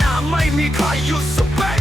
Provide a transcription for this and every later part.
นาไม่มีใครหยุดสเปก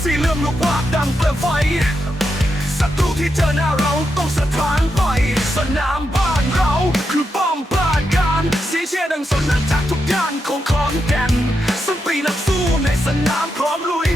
สีเหลื่อมลูกวาดดังเปลวไฟศัตรูที่เจอหน้าเราต้องสะท้านไปสนามบ้านเราคือป้อมปราการสีเชียร์ดังสนั่นจากทุกย่านของขอนแก่นสนปีนักสู้ในสนามพร้อมลุย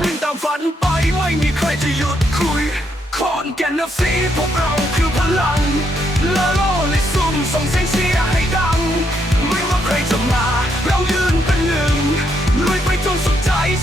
วิ่งตามฝันไปไม่มีใครจะหยุดคุยขอนแก่นนับสีพวกเราคือพลัง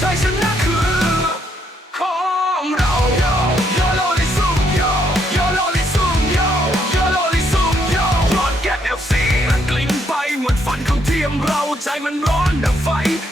ชัยชนะคือของเราโยโยโลลิซุมโยโยโลลิซุมโยโยโลลิซุมโยรอนแกเอฟซีมันกลิ้งไปเหมือนฝันของเทียมเราใจมันร้อนดังไฟ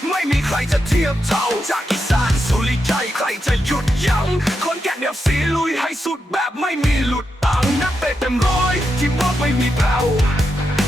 ไม่มีใครจะเทียบเท่าจากอีสานสุริใจใครจะหยุดยั้งคนแกเอฟซีลุยให้สุดแบบไม่มีหลุดตังนักเตะเต็มร้อยทีมบอลไม่มีแผ่ว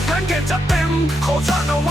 แผนเกมจะเต็มโคชาเราวา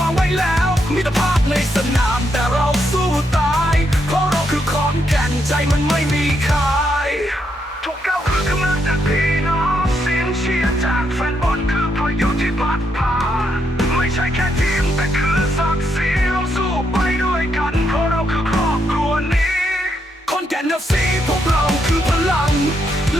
แก่นนับสีพวกเราคือพลัง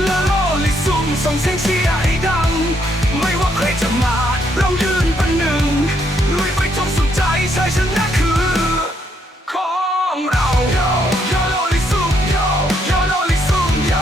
ละโลลิซุ่มส่งเสียงเชียร์ให้ดัง ไม่ว่าใครจะมา เรายืนเป็นหนึ่งลุยไปจนสุดใจชัยชนะคือ ของเราโยโยโลลิซุ่มโยโยโลลิซุ่มโย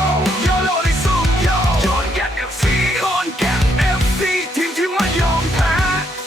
โยโลลิซุ่มโยโยนแก่นเอฟซีคนแก่นเอฟซีทีมที่ไม่ยอมแพ้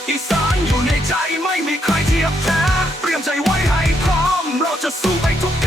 อีสานอยู่ในใจไม่มีใครเทียบแท้เตรียมใจไว้ให้พร้อม เราจะสู้ไปทุก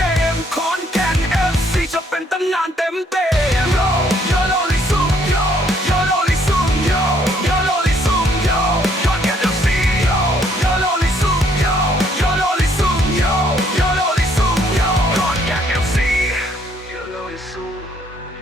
soon,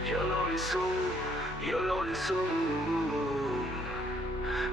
you'll know it soon, you'll know it soon.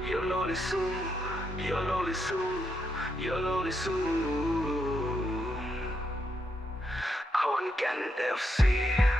You'll know it soon, you'll know it soon, you'll know soon. Corn Gang FC.